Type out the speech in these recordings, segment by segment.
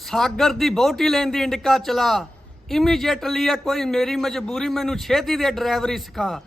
ਸਾਗਰ ਦੀ ਬਹੁਤੀ ਲੈਂਦੀ ਇੰਡਕਾ ਚਲਾ। ਇਮੀਡੀਏਟਲੀ ਆ ਕੋਈ ਮੇਰੀ ਮਜਬੂਰੀ, ਮੈਨੂੰ ਛੇਤੀ ਦੇ ਡਰਾਈਵਰੀ ਸਿਖਾ।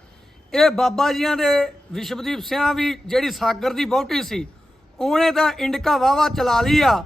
ਇਹ ਬਾਬਾ ਜੀਆਂ ਦੇ, ਵਿਸ਼ਵਦੀਪ ਸਿੰਘ ਵੀ ਜਿਹੜੀ ਸਾਗਰ ਦੀ ਬਹੁਟੀ ਸੀ, ਉਹਨੇ ਤਾਂ ਇੰਡਕਾ ਵਾਵਾ ਚਲਾ ਲਈ ਆ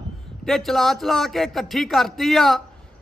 ਤੇ ਚਲਾ ਚਲਾ ਕੇ ਇਕੱਠੀ ਕਰਤੀ ਆ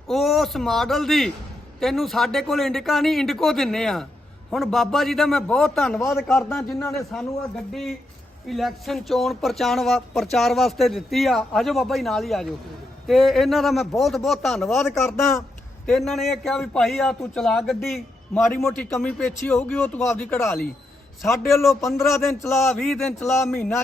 ਉਸ ਮਾਡਲ ਦੀ। ਤੈਨੂੰ ਸਾਡੇ ਕੋਲ ਇੰਡਕਾ ਨਹੀਂ, ਇੰਡਕੋ ਦਿੰਨੇ ਆ। ਹੁਣ ਬਾਬਾ ਜੀ ਦਾ ਮੈਂ ਬਹੁਤ ਧੰਨਵਾਦ ਕਰਦਾ ਜਿਨ੍ਹਾਂ ਨੇ ਸਾਨੂੰ ਆ ਗੱਡੀ ਇਲੈਕਸ਼ਨ ਚੋਣ ਪ੍ਰਚਾਰ ਵਾ- ਪ੍ਰਚਾਰ ਵਾਸਤੇ ਦਿੱਤੀ ਆ। ਆਜੋ ਬਾਬਾ ਜੀ, ਨਾਲ ਹੀ ਆਜੋ ਤੇ ਇਹਨਾਂ ਦਾ ਮੈਂ ਬਹੁਤ ਬਹੁਤ ਧੰਨਵਾਦ ਕਰਦਾ। ਤੇ ਇਹਨਾਂ ਨੇ ਇਹ ਕਿਹਾ ਵੀ ਭਾਈ ਆ ਤੂੰ ਚਲਾ ਗੱਡੀ, ਮਾੜੀ ਮੋਟੀ ਕਮੀ ਪੇਛੀ ਹੋਊਗੀ, ਉਹ ਤੂੰ ਆਪਦੀ ਕਢਾ ਲਈ। ਸਾਡੇ ਵੱਲੋਂ 15 ਦਿਨ ਚਲਾ 20 ਦਿਨ ਚਲਾ, ਮਹੀਨਾ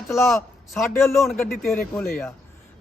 ਚਲਾ, ਸਾਡੇ ਵੱਲੋਂ ਹੁਣ ਗੱਡੀ ਤੇਰੇ ਕੋਲੇ ਆ।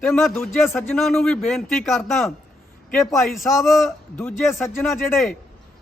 ਤੇ ਮੈਂ ਦੂਜੇ ਸੱਜਣਾ ਨੂੰ ਵੀ ਬੇਨਤੀ ਕਰਦਾ ਕਿ ਭਾਈ ਸਾਹਿਬ, ਦੂਜੇ ਸੱਜਣਾ ਜਿਹੜੇ,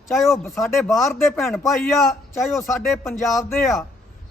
ਚਾਹੇ ਉਹ ਸਾਡੇ ਬਾਹਰ ਦੇ ਭੈਣ ਭਾਈ ਆ, ਚਾਹੇ ਉਹ ਸਾਡੇ ਪੰਜਾਬ ਦੇ ਆ,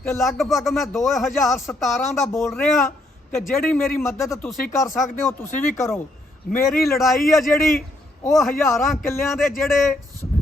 ਤੇ ਲਗਭਗ ਮੈਂ 2017 ਦਾ ਬੋਲ ਰਿਹਾ, ਤੇ ਜਿਹੜੀ ਮੇਰੀ ਮਦਦ ਤੁਸੀਂ ਕਰ ਸਕਦੇ ਹੋ, ਤੁਸੀਂ ਵੀ ਕਰੋ। ਮੇਰੀ ਲੜਾਈ ਆ ਜਿਹੜੀ, ਉਹ ਹਜ਼ਾਰਾਂ ਕਿੱਲਿਆਂ ਦੇ ਜਿਹੜੇ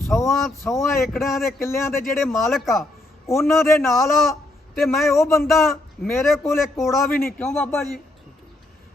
ਸੌਆਂ ਸੌਆਂ ਏਕੜਾਂ ਦੇ ਕਿੱਲਿਆਂ ਦੇ ਜਿਹੜੇ ਮਾਲਕ ਆ, ਉਹਨਾਂ ਦੇ ਨਾਲ ਆ, ਤੇ ਮੈਂ ਉਹ ਬੰਦਾ, ਮੇਰੇ ਕੋਲ ਇੱਕ ਕੋੜਾ ਵੀ ਨਹੀਂ। ਕਿਉਂ ਬਾਬਾ ਜੀ?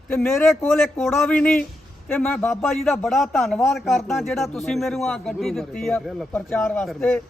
ਤੇ ਮੇਰੇ ਕੋਲ ਇੱਕ ਕੋੜਾ ਵੀ ਨਹੀਂ, ਤੇ ਮੈਂ ਬਾਬਾ ਜੀ ਦਾ ਬੜਾ ਧੰਨਵਾਦ ਕਰਦਾ ਜਿਹੜਾ ਤੁਸੀਂ ਮੈਨੂੰ ਆ ਗੱਡੀ ਦਿੱਤੀ ਆ ਪ੍ਰਚਾਰ ਵਾਸਤੇ।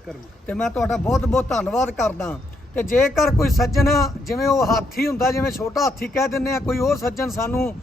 ਤੇ ਮੈਂ ਤੁਹਾਡਾ ਬਹੁਤ ਬਹੁਤ ਧੰਨਵਾਦ ਕਰਦਾ। ਤੇ ਜੇਕਰ ਕੋਈ ਸੱਜਣ, ਜਿਵੇਂ ਉਹ ਹਾਥੀ ਹੁੰਦਾ, ਜਿਵੇਂ ਛੋਟਾ ਹਾਥੀ ਕਹਿ ਦਿੰਦੇ ਆ, ਕੋਈ ਹੋਰ ਸੱਜਣ ਸਾਨੂੰ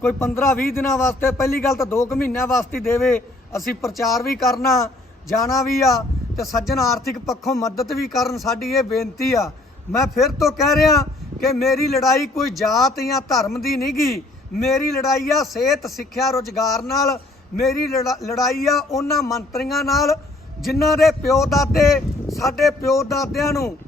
ਕੋਈ 15 20 ਦਿਨਾਂ ਵਾਸਤੇ, ਪਹਿਲੀ ਗੱਲ ਤਾਂ 2 ਕੁ ਮਹੀਨਿਆਂ ਵਾਸਤੇ ਦੇਵੇ। ਅਸੀਂ ਪ੍ਰਚਾਰ ਵੀ ਕਰਨਾ, ਜਾਣਾ ਵੀ ਆ ਤੇ ਸੱਜਣ ਆਰਥਿਕ ਪੱਖੋਂ ਮਦਦ ਵੀ ਕਰਨ ਸਾਡੀ ਇਹ ਬੇਨਤੀ ਆ। ਮੈਂ ਫਿਰ ਤੋਂ ਕਹਿ ਰਿਹਾ ਕਿ ਮੇਰੀ ਲੜਾਈ ਕੋਈ ਜਾਤ ਜਾਂ ਧਰਮ ਦੀ ਨਹੀਂਗੀ ਮੇਰੀ ਲੜਾਈ ਆ ਸਿਹਤ, ਸਿੱਖਿਆ, ਰੋਜ਼ਗਾਰ ਨਾਲ। ਮੇਰੀ ਲੜਾ- ਲੜਾਈ ਆ ਉਹਨਾਂ ਮੰਤਰੀਆਂ ਨਾਲ, ਜਿਨ੍ਹਾਂ ਦੇ ਪਿਓ ਦਾਦੇ, ਸਾਡੇ ਪਿਓ ਦਾਦਿਆਂ ਨੂੰ।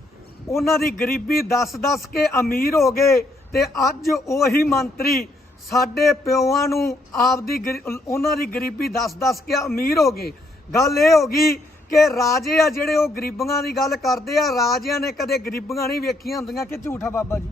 ਉਹਨਾਂ ਦੀ ਗਰੀਬੀ ਦੱਸ-ਦੱਸ ਕੇ ਅਮੀਰ ਹੋ ਗਏ ਤੇ ਅੱਜ ਉਹੀ ਮੰਤਰੀ ਸਾਡੇ ਪਿਓਆਂ ਨੂੰ ਆਪਦੀ ਗਰੀ- ਉਹਨਾਂ ਦੀ ਗਰੀਬੀ ਦੱਸ-ਦੱਸ ਕੇ ਅਮੀਰ ਹੋ ਗਏ। ਗੱਲ ਇਹ ਹੋ ਗਈ ਕਿ ਰਾਜੇ ਆ ਜਿਹੜੇ ਉਹ ਗਰੀਬਾਂ ਦੀ ਗੱਲ ਕਰਦੇ ਆ, ਰਾਜਿਆਂ ਨੇ ਕਦੇ ਗਰੀਬਾਂ ਨਹੀਂ ਵੇਖੀਆਂ ਹੁੰਦੀਆਂ। ਕਿ ਝੂਠਾ ਬਾਬਾ ਜੀ?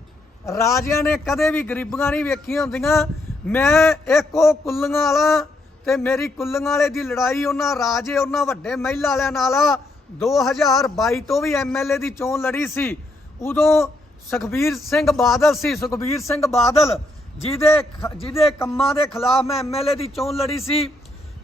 ਰਾਜਿਆਂ ਨੇ ਕਦੇ ਵੀ ਗਰੀਬਾਂ ਨਹੀਂ ਵੇਖੀਆਂ ਹੁੰਦੀਆਂ। ਮੈਂ ਇੱਕੋ ਕੁੱਲੀਆਂ ਵਾਲਾ ਤੇ ਮੇਰੀ ਕੁੱਲੀਆਂ ਵਾਲੇ ਦੀ ਲੜਾਈ, ਉਹਨਾਂ ਰਾਜੇ, ਉਹਨਾਂ ਵੱਡੇ ਮਹਿਲਾ ਵਾਲਿਆਂ ਨਾਲ ਆ। 2022 ਤੋਂ ਵੀ ਐਮਐਲਏ ਦੀ ਚੋਣ ਲੜੀ ਸੀ। ਉਦੋਂ ਸੁਖਬੀਰ ਸਿੰਘ ਬਾਦਲ ਸੀ, ਸੁਖਬੀਰ ਸਿੰਘ ਬਾਦਲ। ਜਿਹਦੇ ਖ- ਜਿਹਦੇ ਕੰਮਾਂ ਦੇ ਖਿਲਾਫ ਮੈਂ ਐਮਐਲਏ ਦੀ ਚੋਣ ਲੜੀ ਸੀ,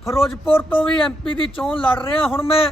ਫਿਰੋਜ਼ਪੁਰ ਤੋਂ ਵੀ ਐਮਪੀ ਦੀ ਚੋਣ ਲੜ ਰਿਹਾ ਹੁਣ ਮੈਂ,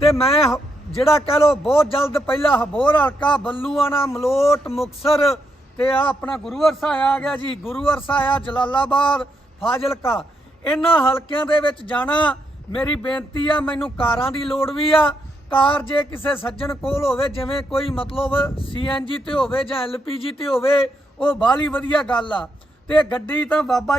ਤੇ ਮੈਂ ਹ- ਜਿਹੜਾ ਕਹਿ ਲੋ ਬਹੁਤ ਜਲਦ ਪਹਿਲਾ ਹਬੋਰ ਹਲਕਾ, ਬੱਲੂਆਣਾ, ਮਲੋਟ, ਮੁਕਸਰ ਤੇ ਆ ਆਪਣਾ ਗੁਰੂ ਅਰਸਾ ਆ ਗਿਆ ਜੀ, ਗੁਰੂ ਅਰਸਾ ਜਲਾਲਾਬਾਦ, ਫਾਜ਼ਿਲਕਾ। ਇਹਨਾਂ ਹਲਕਿਆਂ ਦੇ ਵਿੱਚ ਜਾਣਾ ਮੇਰੀ ਬੇਨਤੀ ਆ, ਮੈਨੂੰ ਕਾਰਾਂ ਦੀ ਲੋੜ ਵੀ ਆ। ਕਾਰ ਜੇ ਕਿਸੇ ਸੱਜਣ ਕੋਲ ਹੋਵੇ, ਜਿਵੇਂ ਕੋਈ ਮਤਲਬ ਸੀਐਨਜੀ ਤੇ ਹੋਵੇ ਜਾਂ ਐਲਪੀਜੀ ਤੇ ਹੋਵੇ, ਉਹ ਬਾਹਲੀ ਵਧੀਆ ਗੱਲ ਆ। ਤੇ ਗੱਡੀ ਤਾਂ ਬਾਬਾ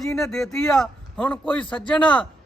ਜੀ ਨੇ ਦੇਤੀ ਆ। ਹੁਣ ਕੋਈ ਸੱਜਣ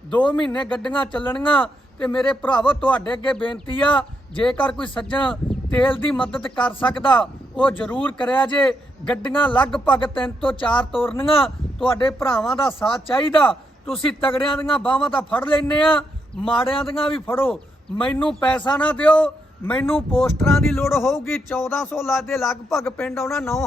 2 ਮਹੀਨੇ ਗੱਡੀਆਂ ਚੱਲਣੀਆਂ ਤੇ ਮੇਰੇ ਭਰਾਵੋ, ਤੁਹਾਡੇ ਅੱਗੇ ਬੇਨਤੀ ਆ, ਜੇਕਰ ਕੋਈ ਸੱਜਣ ਤੇਲ ਦੀ ਮਦਦ ਕਰ ਸਕਦਾ, ਉਹ ਜ਼ਰੂਰ ਕਰਿਆ ਜੇ। ਗੱਡੀਆਂ ਲਗਭਗ 3 ਤੋਂ 4 ਤੋਰਨੀਆਂ, ਤੁਹਾਡੇ ਭਰਾਵਾਂ ਦਾ ਸਾਥ ਚਾਹੀਦਾ। ਤੁਸੀਂ ਤਗੜਿਆਂ ਦੀਆਂ ਬਾਹਾਂ ਤਾਂ ਫੜ ਲੈਨੇ ਆ, ਮਾੜਿਆਂ ਦੀਆਂ ਵੀ ਫੜੋ। ਮੈਨੂੰ ਪੈਸਾ ਨਾ ਦਿਓ, ਮੈਨੂੰ ਪੋਸਟਰਾਂ ਦੀ ਲੋੜ ਹੋਊਗੀ। 1400 ਲਾ ਦੇ, ਲਗਭਗ ਪਿੰਡ ਆਉਣਾ 9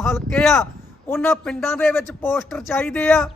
ਹਲਕੇ ਆ। ਉਹਨਾਂ ਪਿੰਡਾਂ ਦੇ ਵਿੱਚ ਪੋਸਟਰ ਚਾਹੀਦੇ ਆ।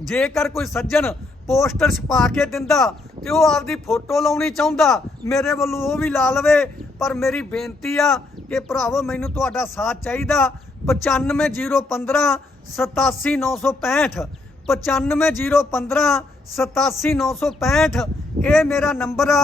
ਜੇਕਰ ਕੋਈ ਸੱਜਣ ਪੋਸਟਰ ਛਪਾ ਕੇ ਦਿੰਦਾ ਤੇ ਉਹ ਆਪਦੀ ਫੋਟੋ ਲਾਉਣੀ ਚਾਹੁੰਦਾ, ਮੇਰੇ ਵੱਲੋਂ ਉਹ ਵੀ ਲਾ ਲਵੇ। ਪਰ ਮੇਰੀ ਬੇਨਤੀ ਆ ਕਿ ਭਰਾਵੋ, ਮੈਨੂੰ ਤੁਹਾਡਾ ਸਾਥ ਚਾਹੀਦਾ। 95015 87965 95015 87965 ਇਹ ਮੇਰਾ ਨੰਬਰ ਆ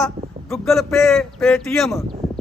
ਗੂਗਲ ਪੇ ਪੇਟੀਐਮ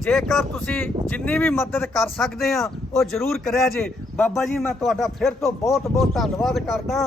ਜੇਕਰ ਤੁਸੀਂ ਜਿੰਨੀ ਵੀ ਮਦਦ ਕਰ ਸਕਦੇ ਆ, ਉਹ ਜ਼ਰੂਰ ਕਰਿਆ ਜੇ। ਬਾਬਾ ਜੀ, ਮੈਂ ਤੁਹਾਡਾ ਫਿਰ ਤੋਂ ਬਹੁਤ ਬਹੁਤ ਧੰਨਵਾਦ ਕਰਦਾ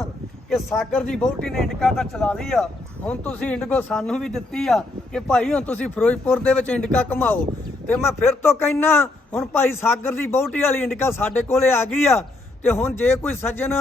ਕਿ ਸਾਗਰ ਦੀ ਬਹੁਟੀ ਨੇ ਇੰਡਕਾ ਤਾਂ ਚਲਾ ਲਈ ਆ। ਹੁਣ ਤੁਸੀਂ ਇੰਡਕੋ ਸਾਨੂੰ ਵੀ ਦਿੱਤੀ ਆ ਕਿ ਭਾਈ ਹੁਣ ਤੁਸੀਂ ਫਿਰੋਜ਼ਪੁਰ ਦੇ ਵਿੱਚ ਇੰਡਕਾ ਘਮਾਓ। ਤੇ ਮੈਂ ਫਿਰ ਤੋਂ ਕਹਿਣਾ ਹੁਣ ਭਾਈ ਸਾਗਰ ਦੀ ਬਹੁਟੀ ਵਾਲੀ ਇੰਡਕਾ ਸਾਡੇ ਕੋਲੇ ਆ ਗਈ ਆ। ਤੇ ਹੁਣ ਜੇ ਕੋਈ ਸੱਜਣ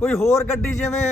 ਕੋਈ ਹੋਰ ਗੱਡੀ ਜਿਵੇਂ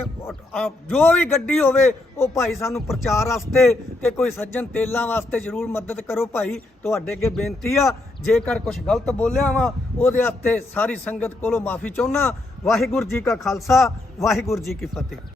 ਜੋ ਵੀ ਗੱਡੀ ਹੋਵੇ, ਉਹ ਭਾਈ ਸਾਨੂੰ ਪ੍ਰਚਾਰ ਵਾਸਤੇ ਤੇ ਕੋਈ ਸੱਜਣ ਤੇਲਾਂ ਵਾਸਤੇ ਜ਼ਰੂਰ ਮਦਦ ਕਰੋ ਭਾਈ। ਤੁਹਾਡੇ ਅੱਗੇ ਬੇਨਤੀ ਆ, ਜੇਕਰ ਕੁਝ ਗਲਤ ਬੋਲਿਆ ਵਾਂ, ਉਹਦੇ ਹੱਥੇ ਸਾਰੀ ਸੰਗਤ ਕੋਲੋਂ ਮਾਫੀ ਚਾਹੁੰਨਾ। ਵਾਹਿਗੁਰੂ ਜੀ ਕਾ ਖਾਲਸਾ, ਵਾਹਿਗੁਰੂ ਜੀ ਕੀ ਫਤਿਹ।